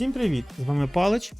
Всім привіт! З вами Палич.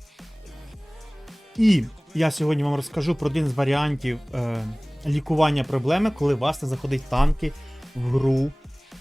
І я сьогодні вам розкажу про один з варіантів е, лікування проблеми, коли вас не заходить танки в гру,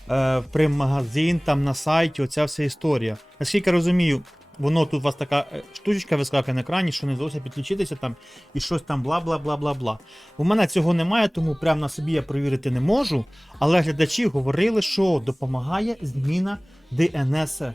е, в прим-магазин, там на сайті, оця вся історія. Наскільки я розумію, воно тут у вас така е, штучка вискакує на екрані, що не вдалося підключитися там і щось там бла бла бла бла бла. У мене цього немає, тому прямо на собі я перевірити не можу. Але глядачі говорили, що допомагає зміна DNS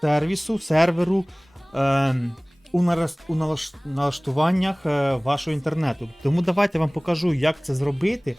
сервісу, серверу е, у, нараз- у налаш- налаштуваннях е, вашого інтернету. Тому давайте вам покажу, як це зробити.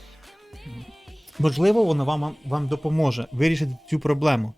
Можливо, воно вам, вам допоможе вирішити цю проблему.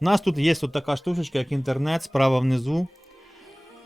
У нас тут є от така штучка, як інтернет, справа внизу.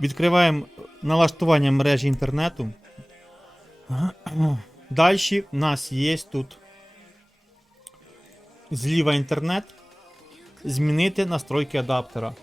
Відкриваємо налаштування мережі інтернету. Далі в нас є тут зліва інтернет. Змінити настройки адаптера.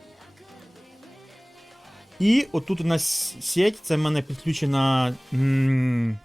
І отут у нас сеть, це в мене підключена м,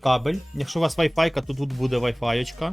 кабель. Якщо у вас Wi-Fi, то тут буде Wi-Fi.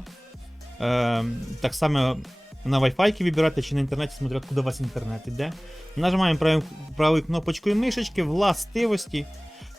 Е, так само на Wi-Fi вибирати чи на інтернеті, смотря куди у вас інтернет іде. Нажимаємо правою, правою кнопочкою мишечки, властивості.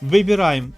Вибираємо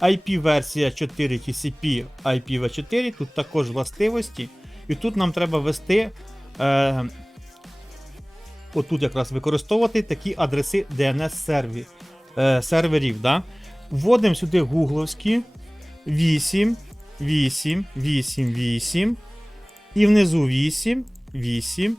IP-версія 4 TCP IPv4, тут також властивості. І тут нам треба ввести. Е, отут якраз використовувати такі адреси DNS серві, е. Да? Вводимо сюди гугловські 8, 8, 8, 8. І внизу 8, 8,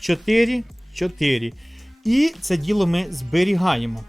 4, 4. І це діло ми зберігаємо.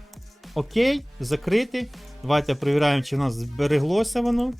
Окей, закрити. Давайте перевіряємо, чи в нас збереглося воно.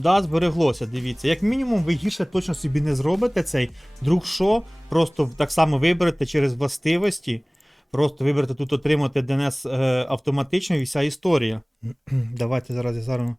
Да, збереглося, дивіться. Як мінімум, ви гірше точно собі не зробите цей друг що. Просто так само виберете через властивості. Просто виберете тут отримати DNS е, автоматично і вся історія. Давайте зараз я зараз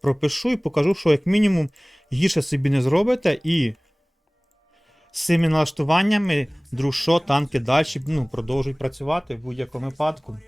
пропишу і покажу, що як мінімум гірше собі не зробите і з цими налаштуваннями, друг що, танки далі ну, продовжують працювати в будь-якому випадку.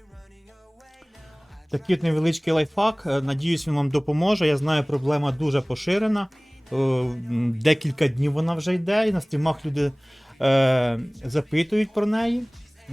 Такий от невеличкий лайфхак. Е, Надіюсь, він вам допоможе. Я знаю, проблема дуже поширена. Е, Декілька днів вона вже йде, і на стрімах люди е, запитують про неї.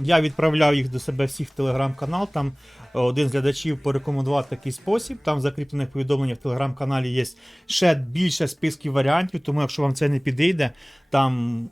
Я відправляв їх до себе всіх в телеграм-канал. Там е, один з глядачів порекомендував такий спосіб. Там в закріплених повідомленнях в телеграм-каналі є ще більше списків варіантів, тому якщо вам це не підійде, там.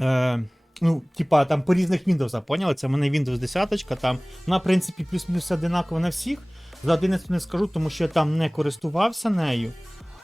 Е, Ну, типа там по різних Windows, поняли? Це в мене Windows 10, там в принципі, плюс-мінус одинакова на всіх. За 11 не скажу, тому що я там не користувався нею.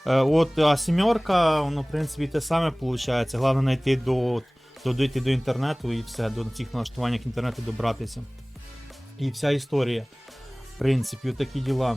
Е, от, а сімерка, воно, в принципі, те саме виходить. Головне знайти до, до, дойти до інтернету і все, до цих налаштуваннях інтернету добратися. І вся історія. В принципі, такі діла.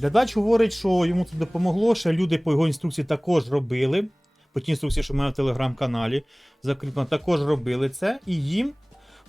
Глядач говорить, що йому це допомогло, ще люди по його інструкції також робили. По тій інструкції, що в мене в телеграм-каналі закріплено, також робили це, і їм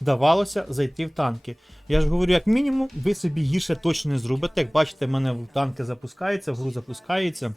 вдавалося зайти в танки. Я ж говорю, як мінімум, ви собі гірше точно не зробите. Як бачите, в мене в танки запускається, в гру запускається.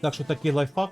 Так що такий лайфхак,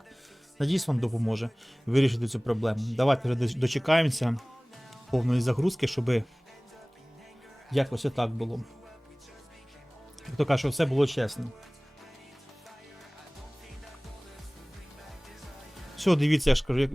надіюсь, вам допоможе вирішити цю проблему. Давайте вже дочекаємося повної загрузки, щоб якось отак було. Як то каже, що все було чесно. Все, дивіться, я ж кажу, як...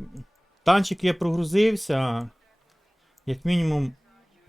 танчик я прогрузився. Як мінімум,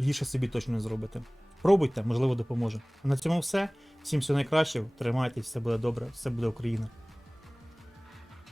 гірше собі точно не зробите. Пробуйте, можливо, допоможе. На цьому все. Всім все найкраще. Тримайтесь, все буде добре, все буде Україна.